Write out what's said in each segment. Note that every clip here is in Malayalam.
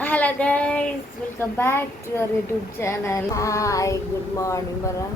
Hello guys welcome back to your YouTube channel hi good morning மரா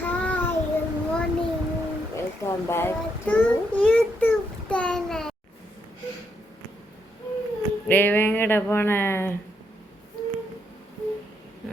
hi good morning welcome back to YouTube channel டேய் எங்கடா போன.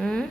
ம்?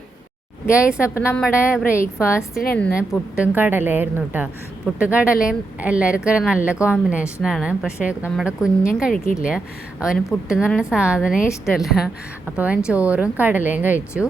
ഗൈസ് അപ്പം നമ്മുടെ ബ്രേക്ക്ഫാസ്റ്റിന് ഇന്ന് പുട്ടും കടലയായിരുന്നു കേട്ടോ പുട്ടും കടലയും എല്ലാവർക്കും ഒരു നല്ല കോമ്പിനേഷനാണ് പക്ഷേ നമ്മുടെ കുഞ്ഞൻ കഴിക്കില്ല. അവന് പുട്ടെന്ന് പറയുന്ന സാധനമേ ഇഷ്ടമല്ല അപ്പോൾ അവൻ ചോറും കടലയും കഴിച്ചു.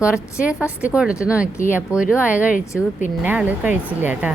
കുറച്ച് ഫസ്റ്റ് കൊടുത്തു നോക്കി. അപ്പോൾ ഒരു ആയ കഴിച്ചു. പിന്നെ ആൾ കഴിച്ചില്ല കേട്ടോ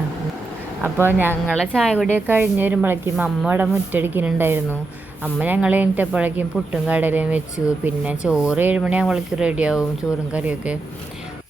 അപ്പോൾ ഞങ്ങളെ ചായ കൂടിയൊക്കെ കഴിഞ്ഞ് വരുമ്പോഴേക്കും അമ്മ അവിടെ മുറ്റടിക്കുന്നുണ്ടായിരുന്നു. അമ്മ ഞങ്ങൾ എണീറ്റപ്പോഴേക്കും പുട്ടും കടലയും വെച്ചു. പിന്നെ ചോറ് ഏഴുമണിയാകുമ്പോഴേക്കും റെഡിയാവും ചോറും കറിയൊക്കെ.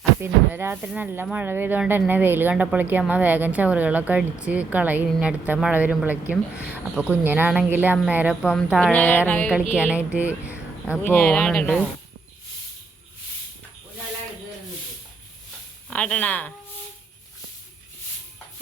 അപ്പോൾ ഇന്നലെ രാത്രി നല്ല മഴ പെയ്തുകൊണ്ട് തന്നെ വെയിൽ കണ്ടപ്പോഴേക്കും അമ്മ വേഗം ചവറുകളൊക്കെ അടിച്ച് കളയും. ഇനി അടുത്ത മഴ വരുമ്പോഴേക്കും അപ്പോൾ കുഞ്ഞനാണെങ്കിൽ അമ്മേരൊപ്പം താഴെ ഇറങ്ങി കളിക്കാനായിട്ട് പോകുന്നുണ്ട് ആടണാ.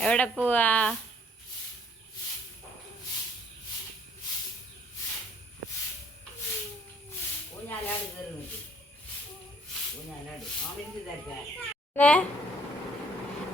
എവിടെ പോവാ?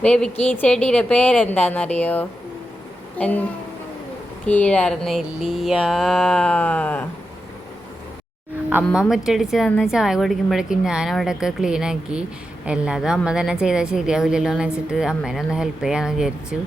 ബേബിക്ക് ഈ ചെടിയുടെ പേരെന്താന്നറിയോ? എൻ- കീഴാർന്നെല്ലിയ. അമ്മ മുറ്റടിച്ച് തന്ന് ചായ കുടിക്കുമ്പോഴേക്കും ഞാൻ അവിടെയൊക്കെ ക്ലീൻ ആക്കി എല്ലാതും അമ്മ തന്നെ ചെയ്താൽ ശരിയാവില്ലല്ലോ എന്ന് വെച്ചിട്ട് അമ്മേനെ ഒന്ന് ഹെൽപ്പ് ചെയ്യാമെന്ന് വിചാരിച്ചു.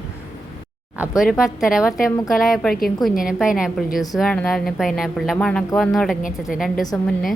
അപ്പോൾ ഒരു പത്തര പത്തേ മുക്കാലായപ്പോഴേക്കും കുഞ്ഞിന് പൈനാപ്പിൾ ജ്യൂസ് വേണമെന്ന് പറഞ്ഞ് പൈനാപ്പിളിന്റെ മണക്ക് വന്നു തുടങ്ങി. അച്ഛൻ രണ്ട് ദിവസം മുന്നേ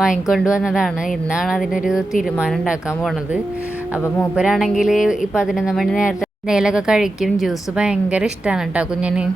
വാങ്ങിക്കൊണ്ട് വന്നതാണ്. ഇന്നാണ് അതിനൊരു തീരുമാനം ഉണ്ടാക്കാൻ പോണത്. അപ്പോൾ മൂപ്പരാണെങ്കിൽ ഈ പതിനൊന്ന് മണി നേരത്തെ എന്തെങ്കിലുമൊക്കെ കഴിക്കും. ജ്യൂസ് ഭയങ്കര ഇഷ്ടമാണ് കേട്ടോ കുഞ്ഞിന്.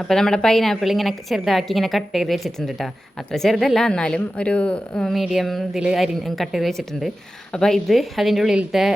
അപ്പോൾ നമ്മുടെ പൈനാപ്പിൾ ഇങ്ങനെ ചെറുതാക്കി ഇങ്ങനെ കട്ട് ചെയ്ത് വെച്ചിട്ടുണ്ട് കേട്ടോ അത്ര ചെറുതല്ല എന്നാലും ഒരു മീഡിയം ഇതിൽ അരി കട്ട് ചെയ്ത് വെച്ചിട്ടുണ്ട്. അപ്പോൾ ഇത് അതിന്റെ ഉള്ളിലത്തെ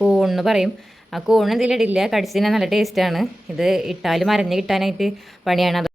കൂണെന്ന് പറയും. ആ കൂണ് ഇതിലിടില്ല കടിച്ചതിന് നല്ല ടേസ്റ്റാണ് ഇത് ഇട്ടാൽ മരഞ്ഞ് കിട്ടാനായിട്ട് പണിയാണ് അത്.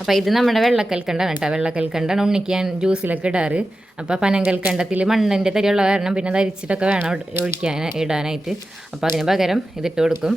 അപ്പോൾ ഇത് നമ്മുടെ വെള്ളക്കൽക്കണ്ടാണ് കേട്ടോ. വെള്ളക്കൽക്കണ്ടാണ് ഉണ്ണിക്ക് ഞാൻ ജ്യൂസിലൊക്കെ ഇടാറ്. അപ്പോൾ പനങ്കൽക്കണ്ടത്തിൽ മണ്ണിന്റെ തരിയുള്ള കാരണം പിന്നെ ധരിച്ചിട്ടൊക്കെ വേണം ഒഴിക്കാൻ ഇടാനായിട്ട്. അപ്പോൾ അതിന് പകരം ഇതിട്ട് കൊടുക്കും.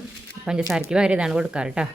പഞ്ചസാരയ്ക്ക് പകരം ഇതാണ് കൊടുക്കാറ് കേട്ടോ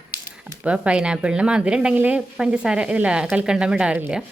അപ്പോൾ പൈനാപ്പിളിന് മധുരം ഉണ്ടെങ്കിൽ പഞ്ചസാര ഇല്ല കൽക്കണ്ടം ഇടാറില്ല.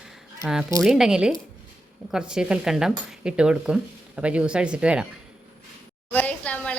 പുളി ഉണ്ടെങ്കിൽ കുറച്ച് കൽക്കണ്ടം ഇട്ട് കൊടുക്കും. അപ്പോൾ ജ്യൂസ് അടിച്ചിട്ട് വരാം. നമ്മൾ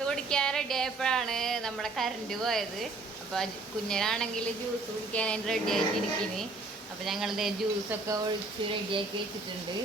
ജ്യൂസ് കുടിക്കാൻ റെഡി ആയപ്പോഴാണ് നമ്മുടെ കറണ്ട് പോയത്. അപ്പോൾ കുഞ്ഞനാണെങ്കിൽ ജ്യൂസ് കുടിക്കാൻ അതിന് റെഡി ആയിട്ടിരിക്കുന്നു അപ്പോൾ ഞങ്ങൾ ജ്യൂസൊക്കെ ഒഴിച്ച് റെഡിയാക്കി വെച്ചിട്ടുണ്ട്.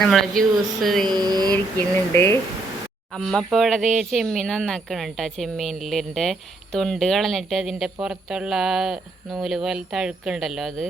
നമ്മളെ ജ്യൂസ് ഇരിക്കുന്നുണ്ട്. അമ്മ ഇപ്പോൾ ഇവിടെ ചെമ്മീൻ നന്നാക്കണം കേട്ടോ ചെമ്മീനിലിന്റെ തൊണ്ട് കളഞ്ഞിട്ട് അതിന്റെ പുറത്തുള്ള നൂൽ പോലെ തഴുക്കുണ്ടല്ലോ അത്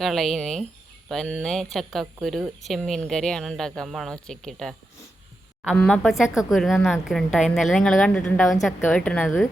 കളയിന് അപ്പം ഇന്ന് ചക്കക്കുരു ചെമ്മീൻ കറിയാണ് ഉണ്ടാക്കാൻ പോണ ഉച്ചയ്ക്ക് കേട്ടോ അമ്മ ഇപ്പോൾ ചക്കക്കുരു നന്നാക്കിയിട്ടുണ്ട്. ഇന്നലെ നിങ്ങൾ കണ്ടിട്ടുണ്ടാവും ചക്ക വെട്ടണത്.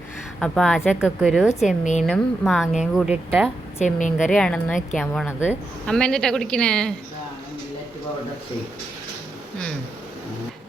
അപ്പോൾ ആ ചക്കക്കുരു ചെമ്മീനും മാങ്ങയും കൂടി ഇട്ട ചെമ്മീൻ കറിയാണെന്ന് വെക്കാൻ പോണത്. അമ്മ എന്നിട്ടാ കുടിക്കണേ.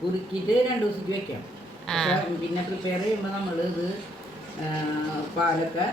കുറുക്കിയിട്ട് രണ്ട് ദിവസത്തേക്ക് വെക്കാം. പിന്നെ പ്രിപ്പയർ ചെയ്യുമ്പോൾ നമ്മൾ ഇത് പാലൊക്കെ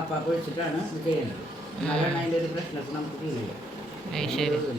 അപ്പാപ്പ് വെച്ചിട്ടാണ് ഇത് ചെയ്യേണ്ടത്. എന്നാലാണ് അതിന്റെ ഒരു ഫ്രഷ്നെസ് നമുക്ക് ഫീൽ ചെയ്യാം.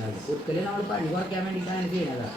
അത് കുറുക്കൽ നമ്മൾ പണി കുറയ്ക്കാൻ വേണ്ടിയിട്ടാണ് ചെയ്യുന്നത്.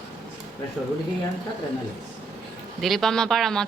അമ്മ പഴം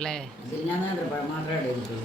അല്ലേ മാത്രമേ ഇടുന്നുള്ളൂ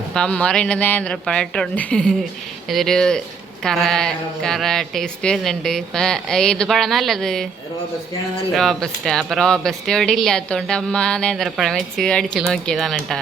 അപ്പം അമ്മ പറയുന്നത് നേന്ത്രപ്പഴം ഇട്ടുണ്ട്. ഇതൊരു കറ കറ ടേസ്റ്റ് വരുന്നുണ്ട്. ഇപ്പം ഏത് പഴം നല്ലത്? റോബസ്റ്റ അപ്പം റോബസ്റ്റ ഇവിടെ ഇല്ലാത്തതുകൊണ്ട് അമ്മ നേന്ത്രപ്പഴം വെച്ച് അടിച്ചു നോക്കിയതാണ് കേട്ടോ.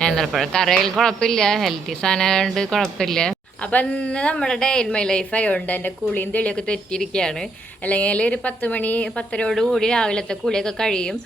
നേന്ത്രപ്പഴം. കറയിൽ കുഴപ്പമില്ല. ഹെൽത്തി സാധനം കൊണ്ട് കുഴപ്പമില്ല. അപ്പം ഇന്ന് നമ്മുടെ ഡേ ഇൻ മൈ ലൈഫ് ആയതുകൊണ്ട് എന്റെ കുളിയും തെളിയൊക്കെ തെറ്റിയിരിക്കുകയാണ് അല്ലെങ്കിൽ ഒരു പത്ത് മണി പത്തരയോട് കൂടി രാവിലത്തെ കുളിയൊക്കെ കഴിയും.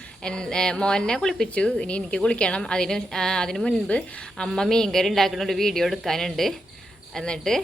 മോനെ കുളിപ്പിച്ചു. ഇനി എനിക്ക് കുളിക്കണം. അതിന് അതിന് മുൻപ് അമ്മ മീൻകറി ഉണ്ടാക്കുന്ന ഒരു വീഡിയോ എടുക്കാനുണ്ട്. എന്നിട്ട്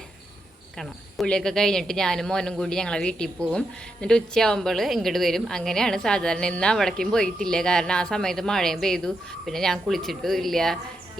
കാണാം കുളിയൊക്കെ കഴിഞ്ഞിട്ട് ഞാനും മോനും കൂടി ഞങ്ങളെ വീട്ടിൽ പോവും. എന്നിട്ട് ഉച്ചയാകുമ്പോൾ ഇങ്ങോട്ട് വരും. അങ്ങനെയാണ് സാധാരണ ഇന്ന് അവിടേക്കും പോയിട്ടില്ല. കാരണം ആ സമയത്ത് മഴയും പെയ്തു. പിന്നെ ഞാൻ കുളിച്ചിട്ടും ഇല്ല.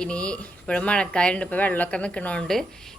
ഇനി ഇപ്പോഴും മഴക്കാരുണ്ട് ഇപ്പോൾ വെള്ളമൊക്കെ നിൽക്കണോണ്ട്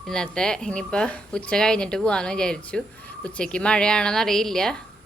ഇന്നത്തെ ഇനിയിപ്പോൾ ഉച്ച കഴിഞ്ഞിട്ട് പോകാമെന്ന് വിചാരിച്ചു. ഉച്ചയ്ക്ക് മഴയാണെന്ന് അറിയില്ല.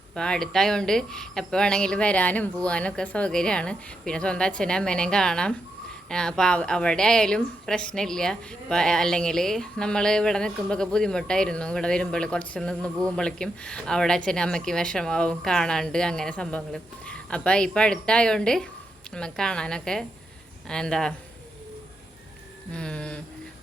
അപ്പോൾ അടുത്തായതുകൊണ്ട് എപ്പോൾ വേണമെങ്കിലും വരാനും പോകാനും ഒക്കെ സൗകര്യമാണ്. പിന്നെ സ്വന്തം അച്ഛനും അമ്മേനെയും കാണാം. അപ്പോൾ അവിടെ ആയാലും പ്രശ്നമില്ല. ഇപ്പം അല്ലെങ്കിൽ നമ്മൾ ഇവിടെ നിൽക്കുമ്പോഴൊക്കെ ബുദ്ധിമുട്ടായിരുന്നു. ഇവിടെ വരുമ്പോൾ കുറച്ച് നിന്ന് പോകുമ്പോഴേക്കും അവിടെ അച്ഛനും അമ്മയ്ക്കും വിഷമാവും കാണാണ്ട് അങ്ങനെ സംഭവങ്ങൾ അപ്പോൾ ഇപ്പോൾ അടുത്തായതുകൊണ്ട് നമുക്ക് കാണാനൊക്കെ എന്താ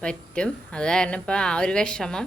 പറ്റും. അത് കാരണം ഇപ്പോൾ ആ ഒരു വിഷമം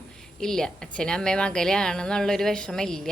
ഇല്ല. അച്ഛനും അമ്മയും അകലെയാണെന്നുള്ളൊരു വിഷമം ഇല്ല.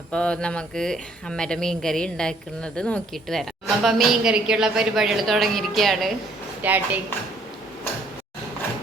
അപ്പോൾ നമുക്ക് അമ്മയുടെ മീൻകറി ഉണ്ടാക്കുന്നത് നോക്കിയിട്ട് വരാം. അപ്പം മീൻകറിക്കുള്ള പരിപാടികൾ തുടങ്ങിയിരിക്കുകയാണ് സ്റ്റാർട്ടിങ്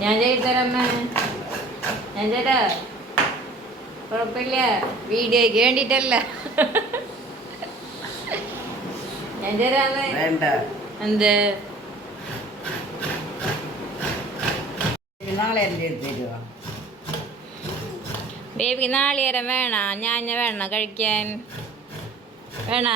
ഞാൻ ചെയ്തുതരാം ഞാൻ ചേട്ടാ കുഴപ്പമില്ല. വീഡിയോയ്ക്ക് വേണ്ടിയിട്ടല്ല. ഞാൻ ചേരാമേ എന്ത്? നാളെ എന്റെ അടുത്ത് തരുമോ ബേബിക്ക് നാളികേരം വേണ? ഞാൻ വേണ കഴിക്കാൻ. വേണ?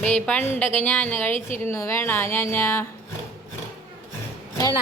ബേബി പണ്ടൊക്കെ ഞാൻ കഴിച്ചിരുന്നു. വേണ? ഞാൻ വേണ?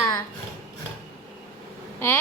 ഏ?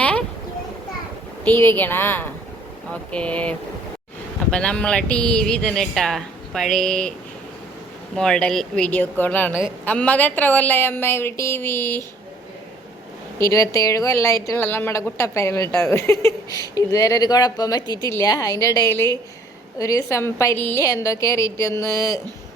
ഏ? ടി വെക്കണാ ഓക്കെ അപ്പം നമ്മളെ ടി വി തന്നെ ഇട്ടാ. പഴയ മോഡൽ വീഡിയോ കോളാണ് അമ്മ എത്ര കൊല്ലായി അമ്മ? ഒരു ടി വി ഇരുപത്തേഴ് കൊല്ലമായിട്ടുള്ള നമ്മുടെ കുട്ടപ്പന കേട്ടത് ഇതുവരെ ഒരു കുഴപ്പം പറ്റിയിട്ടില്ല. അതിന്റെ ഇടയിൽ ഒരു ദിവസം പല്ല് എന്തോ കയറിയിട്ടൊന്ന്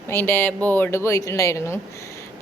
അതിന്റെ ബോർഡ് പോയിട്ടുണ്ടായിരുന്നു.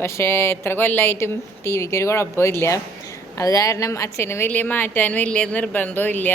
പക്ഷേ എത്ര കൊല്ലായിട്ടും ടി വിക്ക് ഒരു കുഴപ്പമില്ല അത് കാരണം അച്ഛന് വലിയ മാറ്റാൻ വലിയ നിർബന്ധവും ഇല്ല.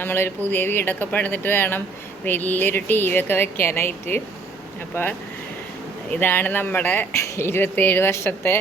നമ്മളൊരു പുതിയ വീടൊക്കെ പണിതിട്ട് വേണം വലിയൊരു ടി വി ഒക്കെ വെക്കാനായിട്ട്. അപ്പോൾ ഇതാണ് നമ്മുടെ ഇരുപത്തേഴ് വർഷത്തെ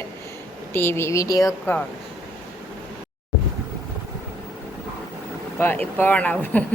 ടി വി വീഡിയോ കോൾ ഇപ്പോൾ ഇപ്പോൾ ഓണാവും.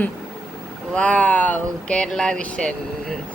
വാവ് കേരള വിഷൻ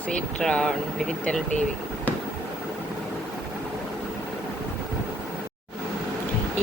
സീട്രോൺ ഡിജിറ്റൽ ടി വി.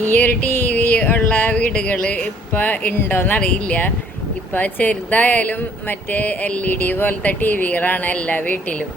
ഈ ഒരു ടി വി ഉള്ള വീടുകൾ ഇപ്പം ഉണ്ടോയെന്നറിയില്ല ഇപ്പം ചെറുതായാലും മറ്റേ എൽ ഇ ഡി പോലത്തെ ടി വികളാണ് എല്ലാ വീട്ടിലും.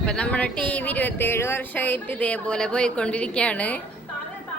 അപ്പം നമ്മുടെ ടി വി ഇരുപത്തേഴ് വർഷമായിട്ട് ഇതേപോലെ പോയിക്കൊണ്ടിരിക്കുകയാണ്.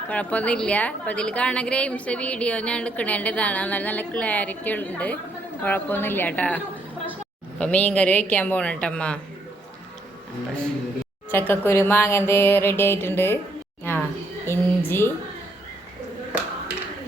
കുഴപ്പമൊന്നുമില്ല. അപ്പം ഇതിൽ കാണുന്ന ഗ്രെയിംസ് വീഡിയോ ഞാൻ എടുക്കണേണ്ടതാണ് നല്ല നല്ല ക്ലാരിറ്റി ഉണ്ട് കുഴപ്പമൊന്നുമില്ല കേട്ടാ. അപ്പം മീൻകറി വയ്ക്കാൻ പോണട്ടമ്മ ചക്കക്കുരു മാങ്ങ റെഡി ആയിട്ടുണ്ട്? ആ ഇഞ്ചി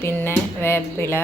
പിന്നെ വേപ്പില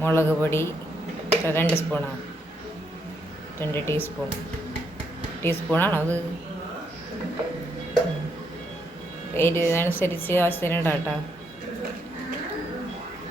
മുളക് പൊടി രണ്ട് സ്പൂണാ. രണ്ട് ടീസ്പൂൺ. ടീസ്പൂണാണോ അത്? ഉം. എരിവിനനുസരിച്ച് ആവശ്യത്തിന് ഇടാട്ടോ.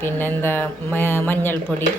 പിന്നെന്താ മഞ്ഞൾപ്പൊടി.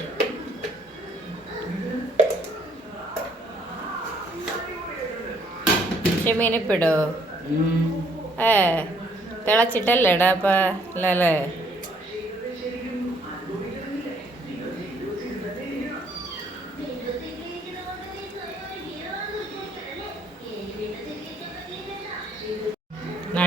ചെമ്മീനിപ്പിടോ? ഏ തിളച്ചിട്ടല്ലേടാ അപ്പ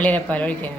അല്ലല്ലേ നാളികേരപ്പാൽ ഒഴിക്കാൻ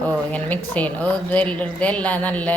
ഓ ഇങ്ങനെ മിക്സ് ചെയ്യണം ഓ ഇതെല്ലാം ഇതെല്ലാം നല്ല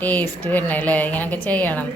ടേസ്റ്റ് വരണല്ലേ ഇങ്ങനെയൊക്കെ ചെയ്യണം.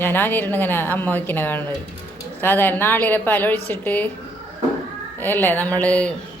ഞാൻ ആദ്യമായിരുന്നു ഇങ്ങനെ അമ്മ വയ്ക്കുന്ന കാണുന്നത് സാധാരണ നാളികേരപ്പാൽ ഒഴിച്ചിട്ട് അല്ലേ നമ്മൾ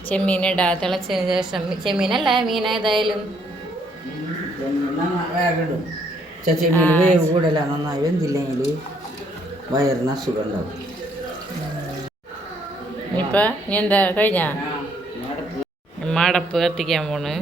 ചെമ്മീൻ ഇടാ തിളച്ചതിന് ശേഷം ചെമ്മീനല്ല മീൻ ഏതായാലും ചെമ്മീൻ വേവ് കൂടല നന്നായി വെന്തില്ലെങ്കിൽ വയറിന് അസുഖം ഉണ്ടാവും ഇപ്പൊ നീ എന്താ കഴിഞ്ഞ? അടപ്പ് കത്തിക്കാൻ പോണ്.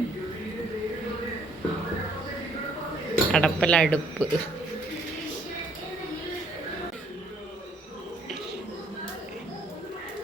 അടപ്പല്ല അടുപ്പ്.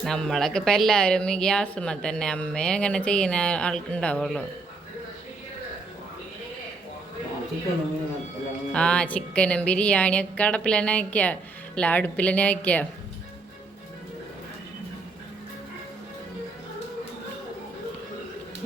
നമ്മളൊക്കെ ഇപ്പം എല്ലാവരും ഈ ഗ്യാസുമ്മ തന്നെ അമ്മ അങ്ങനെ ചെയ്യുന്ന ആൾക്കുണ്ടാവുള്ളൂ ആ ചിക്കനും ബിരിയാണിയൊക്കെ അടപ്പിൽ തന്നെ വയ്ക്കുക അല്ല അടുപ്പിൽ തന്നെ വയ്ക്കുക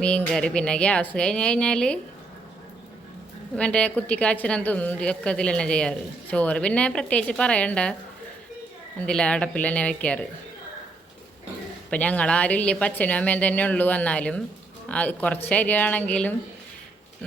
മീൻകറി പിന്നെ ഗ്യാസ് കഴിഞ്ഞ് കഴിഞ്ഞാൽ മറ്റേ കുത്തിക്കാച്ചിനതും ഒക്കെ ഇതിൽ തന്നെ ചെയ്യാറ്. ചോറ് പിന്നെ പ്രത്യേകിച്ച് പറയണ്ട. എന്തില്ല അടപ്പിൽ തന്നെ വയ്ക്കാറ് ഇപ്പം ഞങ്ങളാരും ഇല്ല ഇപ്പം അച്ഛനും അമ്മയും തന്നെ ഉള്ളൂ വന്നാലും. കുറച്ച് അരിയാണെങ്കിലും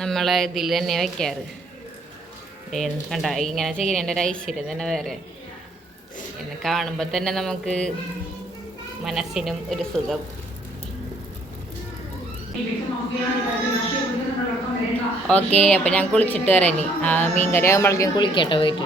നമ്മളെ ഇതിൽ തന്നെ വയ്ക്കാറ് ഏത് കണ്ട ഇങ്ങനെ ചെയ്യുന്നതിന്റെ ഒരു ഐശ്വര്യം തന്നെ വേറെ. എന്നെ കാണുമ്പോൾ തന്നെ നമുക്ക് മനസ്സിനും ഒരു സുഖം. ഓക്കെ അപ്പം ഞാൻ കുളിച്ചിട്ട് വരാം ഇനി. ആ മീൻകറി ആകുമ്പോഴേക്കും കുളിക്കട്ടെ പോയിട്ട്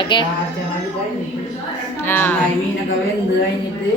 ഓക്കെ? ആ. മീനൊക്കെ വെന്ത് കഴിഞ്ഞിട്ട്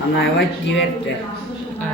നന്നായി വറ്റി വരട്ടെ ആ.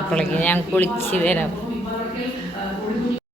അപ്പോഴേക്ക് ഞാൻ കുളിച്ച് വരാം.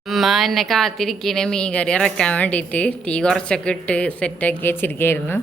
അമ്മ എന്നെ കാത്തിരിക്കണ മീൻ കറി ഇറക്കാൻ വേണ്ടിയിട്ട്. തീ കുറച്ചൊക്കെ ഇട്ട് സെറ്റാക്കി വെച്ചിരിക്കായിരുന്നു.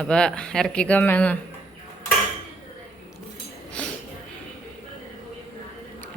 അപ്പോൾ ഇറക്കിക്കോമെന്ന്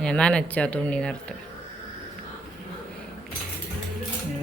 ഞാൻ നനച്ചു ആ തുണി നിർത്ത്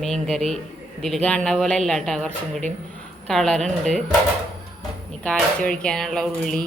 മീൻ കറി ഇതിൽ കാണുന്ന പോലെ അല്ല കേട്ടോ കുറച്ചും കൂടി കളറുണ്ട്. ഈ കാഴ്ച ഒഴിക്കാനുള്ള ഉള്ളി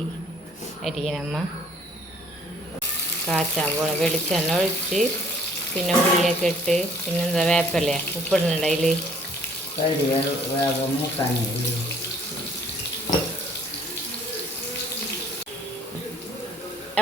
അരിയണമ്മ. കാച്ചാൻ പോകണം വെളിച്ചെണ്ണ ഒഴിച്ച് പിന്നെ ഉള്ളിയൊക്കെ ഇട്ട് പിന്നെ എന്താ വേപ്പല്ലേ ഉപ്പിടുന്നുണ്ട് അതിൽ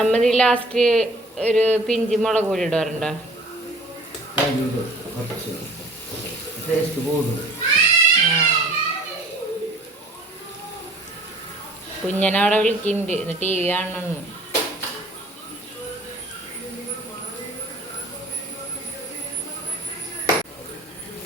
അമ്മ ലാസ്റ്റ് ഒരു പിഞ്ചി മുളക് പൊടി ഇടാറുണ്ടോ? കൂടും. കുഞ്ഞനവിടെ വിളിക്കുന്നുണ്ട്. ടി വി കാണണം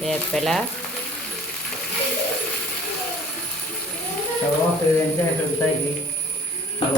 വേപ്പല.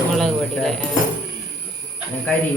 മുളക് പൊടി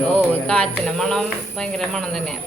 ഓ കാച്ചിന് മണം ഭയങ്കര മണം തന്നെയാ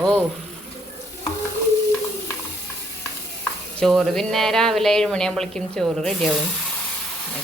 ഓ. ചോറ് പിന്നെ രാവിലെ ഏഴ് മണിയാകുമ്പോഴേക്കും ചോറ് റെഡിയാവും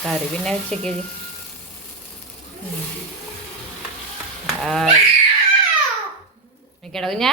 കറി പിന്നെ ഉച്ചയ്ക്ക് നിൽക്കട കുഞ്ഞാ.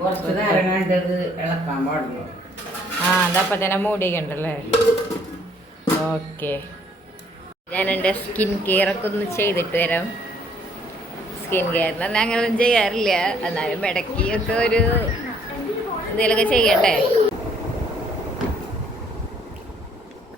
കുറച്ച് നേരം കണ്ടത് ഇളക്കാൻ പാടുള്ളൂ. ആ അതപ്പം തന്നെ മൂടിക്കണ്ടല്ലേ ഓക്കെ. ഞാൻ എന്റെ സ്കിൻ കെയർ ഒക്കെ ഒന്ന് ചെയ്തിട്ട് വരാം. സ്കിൻ കെയർ എന്ന് പറഞ്ഞാൽ അങ്ങനെയൊന്നും ചെയ്യാറില്ല. എന്നാലും ഇടയ്ക്ക് ഒക്കെ ഒരു എന്തെങ്കിലുമൊക്കെ ചെയ്യണ്ടേ?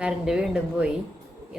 കറണ്ട് വീണ്ടും പോയി.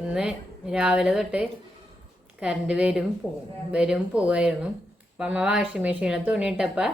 ഇന്ന് രാവിലെ തൊട്ട് കറണ്ട് വരും പോവും വരും പോവായിരുന്നു. അപ്പം അമ്മ വാഷിംഗ് മെഷീനിൽ തുണിയിട്ടപ്പോൾ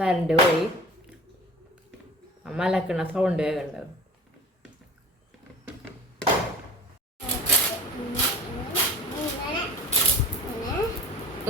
കറണ്ട് പോയി. അമ്മ അലക്കണ സൗണ്ട് കേൾക്കണ്ടാവും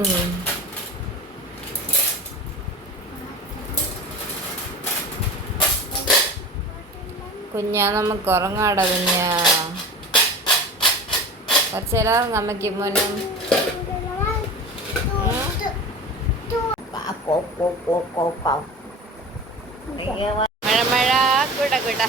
ഉം. കുഞ്ഞാ നമുക്ക് ഉറങ്ങാട കുഞ്ഞാ. കുറച്ചേരം ഉറങ്ങാൻ പറ്റും മോനും. മഴ മഴ കൂട കൂട.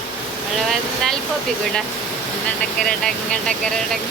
മഴ വന്നാൽ പൊപ്പി കൂട. ഡക്കരടങ് ഡക്കരടങ്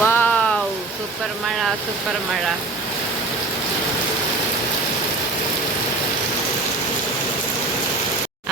വാവ് സൂപ്പർ മഴ സൂപ്പർ മഴ.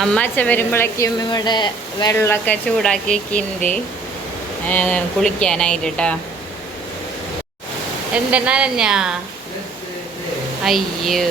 അമ്മാച്ച വരുമ്പോഴേക്കും ഇവിടെ വെള്ളമൊക്കെ ചൂടാക്കി വെക്കുന്നുണ്ട് കുളിക്കാനായിട്ട്. കേട്ടോ എന്താ നനഞ്ഞാ? അയ്യോ.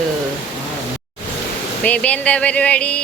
ബേബി എന്താ പരിപാടി?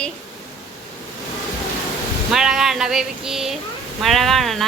മഴ കാണണ ബേബിക്ക്? മഴ കാണണ?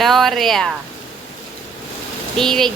ഡോറിയാ? ടി വി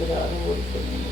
വെക്കണ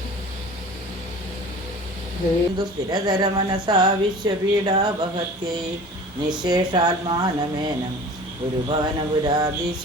സ്ഥിരതര മനസാ വിശ്വപീഡാപഹത്യൈ നിശേഷാത്മാനമേനം ഗുരുഭവനപുരാധീശ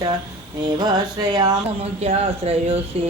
മേവാശ്രയാമുഖ്യാശ്രയോസി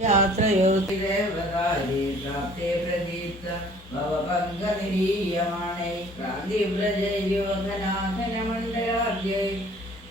യാത്രയോസി ദേവകാരി പ്രാപ്തേ പ്രദീപ്ത ഭവപങ്കനിരീയമാണൈ ക്രാന്തി വ്രജയോധനാഥനമണ്ഡലാദ്യൈ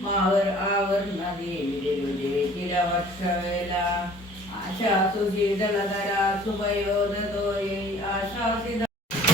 മാവർ ആവർണദീ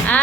ആ?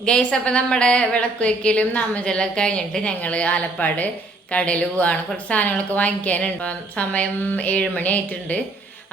ഗൈസ് അപ്പം നമ്മുടെ വിളക്ക് വയ്ക്കലും നാമജലം കഴിഞ്ഞിട്ട് ഞങ്ങൾ ആലപ്പാട് കടയിൽ പോവാണ്. കുറച്ച് സാധനങ്ങളൊക്കെ വാങ്ങിക്കാനുണ്ട്. അപ്പം സമയം ഏഴ് മണി ആയിട്ടുണ്ട്.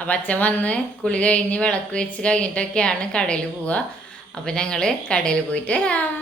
അപ്പം അച്ഛൻ വന്ന് കുളി കഴിഞ്ഞ് വിളക്ക് വെച്ച് കഴിഞ്ഞിട്ടൊക്കെയാണ് കടയിൽ പോവുക അപ്പം ഞങ്ങൾ കടയിൽ പോയിട്ട് വരാം.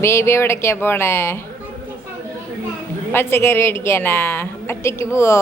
ബേബി എവിടേക്കാ പോണേ? പച്ചക്കറി മേടിക്കാനാ? ഒറ്റയ്ക്ക് പോവോ?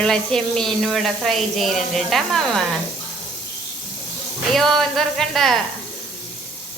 ഉള്ള ചെമ്മീനും ഇവിടെ ഫ്രൈ ചെയ്യുന്നുണ്ട് കേട്ടാ മാമ. അയ്യോ തുറക്കണ്ട?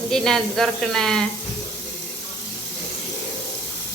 എന്തിനാ തുറക്കണേ?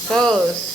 സോസ്.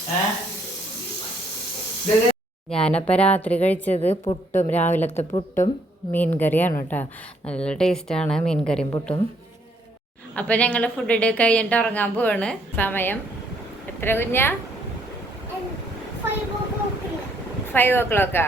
ഞാനപ്പോൾ രാത്രി കഴിച്ചത് പുട്ടും രാവിലത്തെ പുട്ടും മീൻ കറിയാണ് കേട്ടോ നല്ല ടേസ്റ്റാണ് മീൻ കറിയും പുട്ടും. അപ്പോൾ ഞങ്ങൾ ഫുഡ് ഡേ കഴിഞ്ഞിട്ട് ഉറങ്ങാൻ പോവാണ്. സമയം എത്ര കുഞ്ഞാ. ഫൈവ് ഓ ക്ലോക്കാ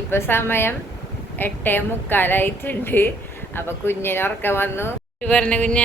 ഇപ്പൊ സമയം എട്ടേ മുക്കാലായിട്ടുണ്ട്. അപ്പൊ കുഞ്ഞിന് ഉറക്കം വന്നു. പറഞ്ഞ കുഞ്ഞ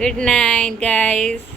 ഗുഡ് നൈറ്റ് ഗൈസ്.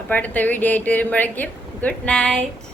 അപ്പൊ അടുത്ത വീഡിയോ ആയിട്ട് വരുമ്പോഴേക്കും ഗുഡ് നൈറ്റ്